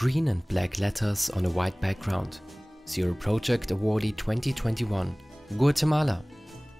Green and black letters on a white background. Zero Project Awardee 2021. Guatemala.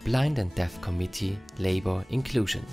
Blind and Deaf Committee, Labor Inclusion.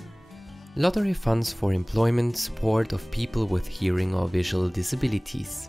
Lottery funds for employment support of people with hearing or visual disabilities.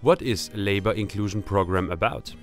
What is Labor Inclusion Program about?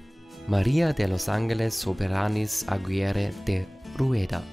Maria de Los Angeles Soberanis Aguirre de Rueda.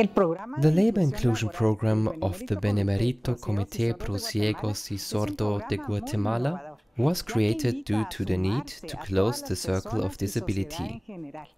The Labor Inclusion Program of the Benemerito Comité Pro Ciegos y Sordo de Guatemala was created due to the need to close the circle of disability,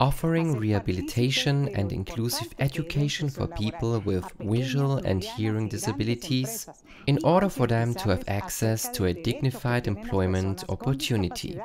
offering rehabilitation and inclusive education for people with visual and hearing disabilities in order for them to have access to a dignified employment opportunity.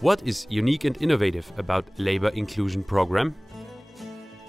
What is unique and innovative about Labor Inclusion Program?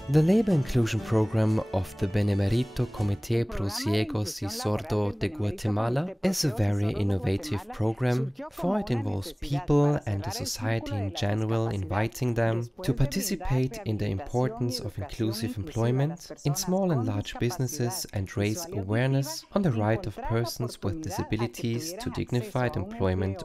The Labor Inclusion Program of the Benemerito Comité Pro Ciegos y Sordo de Guatemala is a very innovative program, for it involves people and the society in general inviting them to participate in the importance of inclusive employment in small and large businesses and raise awareness on the right of persons with disabilities to dignified employment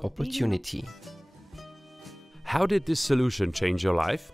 opportunity. How did this solution change your life?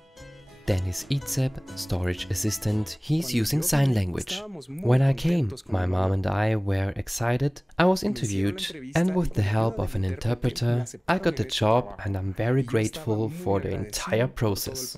Dennis Itzeb, storage assistant, he's using sign language. When I came, my mom and I were excited. I was interviewed and with the help of an interpreter, I got the job and I'm very grateful for the entire process.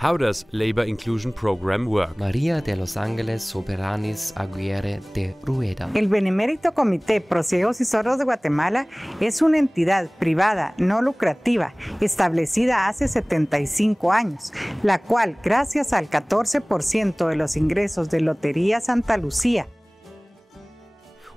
How does Labor Inclusion Program work? Maria de Los Angeles Soberanis Aguirre de Rueda. El Benemérito Comité Pro Ciegos y Sordos de Guatemala es una entidad privada no lucrativa establecida hace 75 años, la cual, gracias al 14% de los ingresos de Lotería Santa Lucía,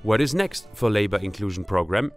What is next for Labor Inclusion Program?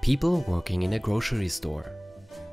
People working in a grocery store.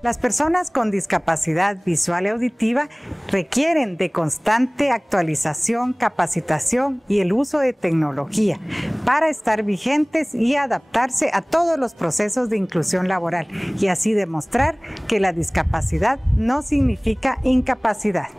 Las personas con discapacidad visual y auditiva requieren de constante actualización, capacitación y el uso de tecnología para estar vigentes y adaptarse a todos los procesos de inclusión laboral y así demostrar que la discapacidad no significa incapacidad.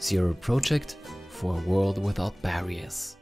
Zero Project for a world without barriers.